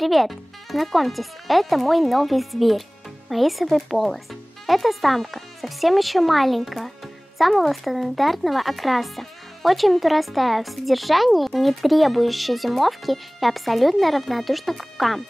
Привет! Знакомьтесь, это мой новый зверь, маисовый полос. Это самка, совсем еще маленькая, самого стандартного окраса, очень простая в содержании, не требующая зимовки и абсолютно равнодушна к рукам.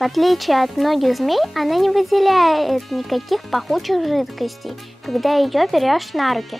В отличие от многих змей, она не выделяет никаких пахучих жидкостей, когда ее берешь на руки,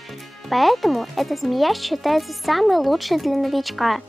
поэтому эта змея считается самой лучшей для новичка.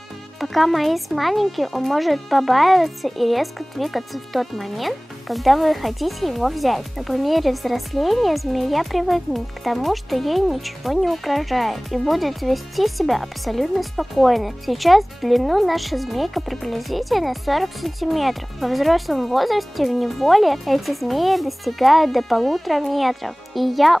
Пока маис маленький, он может побаиваться и резко двигаться в тот момент, когда вы хотите его взять. Но по мере взросления змея привыкнет к тому, что ей ничего не угрожает и будет вести себя абсолютно спокойно. Сейчас длину наша змейка приблизительно 40 сантиметров. Во взрослом возрасте в неволе эти змеи достигают до полутора метров. И я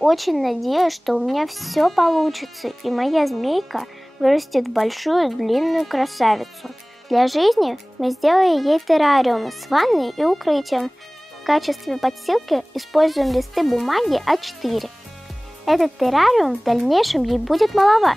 очень надеюсь, что у меня все получится и моя змейка – вырастет большую длинную красавицу. Для жизни мы сделали ей террариум с ванной и укрытием. В качестве подстилки используем листы бумаги А4. Этот террариум в дальнейшем ей будет маловат,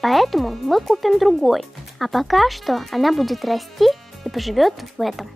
поэтому мы купим другой. А пока что она будет расти и поживет в этом.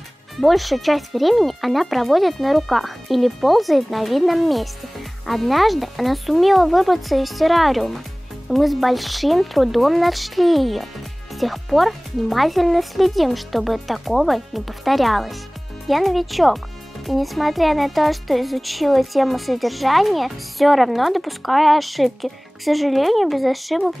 Большую часть времени она проводит на руках или ползает на видном месте. Однажды она сумела выбраться из террариума мы с большим трудом нашли ее. С тех пор внимательно следим, чтобы такого не повторялось. Я новичок, и несмотря на то, что изучила тему содержания, все равно допускаю ошибки. К сожалению, без ошибок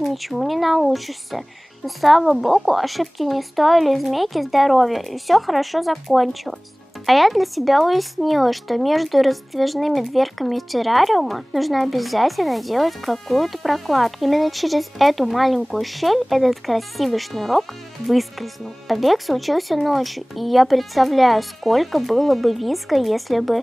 ничему не научишься. Но слава богу, ошибки не стоили змейки здоровья, и все хорошо закончилось. А я для себя уяснила, что между раздвижными дверками террариума нужно обязательно делать какую-то прокладку. Именно через эту маленькую щель этот красивый шнурок выскользнул. Побег случился ночью, и я представляю, сколько было бы виска, если бы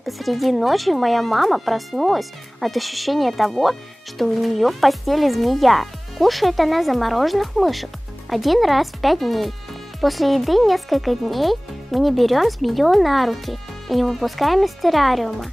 посреди ночи моя мама проснулась от ощущения того, что у нее в постели змея. Кушает она замороженных мышек один раз в пять дней. После еды несколько дней мы не берем змею на руки и не выпускаем из террариума.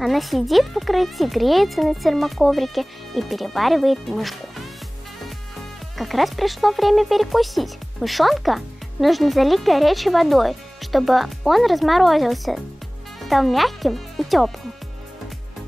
Она сидит в укрытии, греется на термоковрике и переваривает мышку. Как раз пришло время перекусить. Мышонка нужно залить горячей водой, чтобы он разморозился, стал мягким и теплым.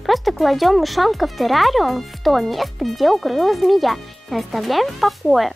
Просто кладем мышонка в террариум в то место, где укрылась змея, и оставляем в покое.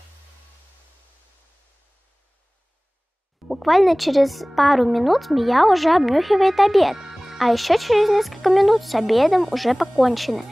Буквально через пару минут змея уже обнюхивает обед, а еще через несколько минут с обедом уже покончено,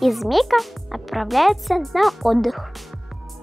и змейка отправляется на отдых.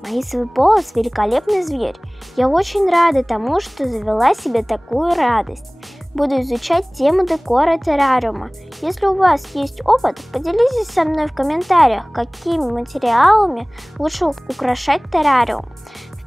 Маисовый полос – великолепный зверь. Я очень рада тому, что завела себе такую радость. Буду изучать тему декора террариума. Если у вас есть опыт, поделитесь со мной в комментариях, какими материалами лучше украшать террариум.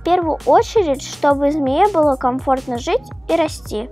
Первую очередь, чтобы змее было комфортно жить и расти.